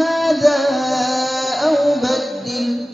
هذا أو بدل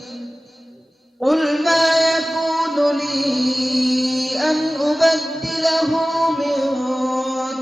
قل ما يكون لي أن أبدله من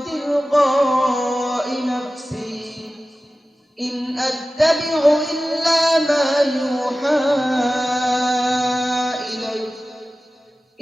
تلقاء نفسي. إن أتبع إلا ما يوحى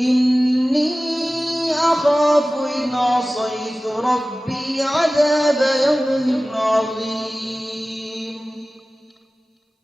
إني أخاف إن عصيت ربي عذاب يوم عظيم.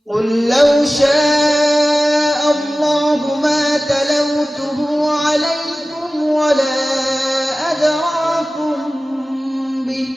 قل لو شاء الله ما تلوته عليكم ولا أدراكم به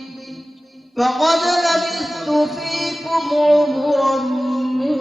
فقد لبثت فيكم عمرا من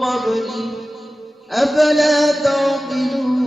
قبلي أفلا تعقلون؟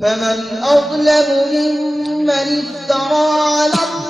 فمن أظلم ممن افترى على الله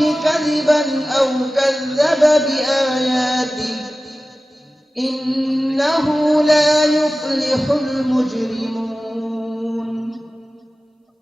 كذبا أو كذب بآياته إنه لا يفلح المجرمون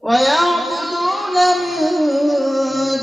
ويعبدون من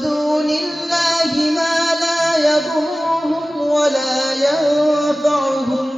دون الله ما لا يضرهم ولا ينفعهم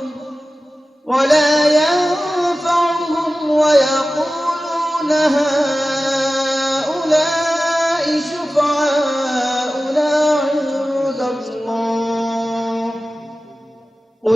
ولا ينفعهم ويقولون هؤلاء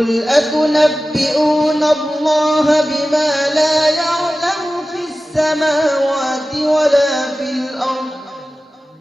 قل أتنبئون الله بما لا يعلم في السماوات ولا في الأرض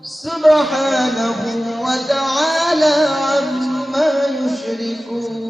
سبحانه وتعالى عما يشركون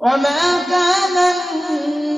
وما كان الناس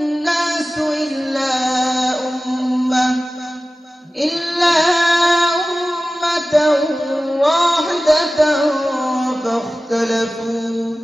فاختلفوا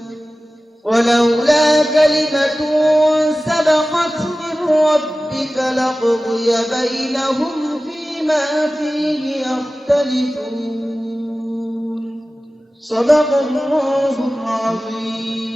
ولولا كلمة سبقت من ربك لقضي بينهم فيما فيه يختلفون صدق الله العظيم.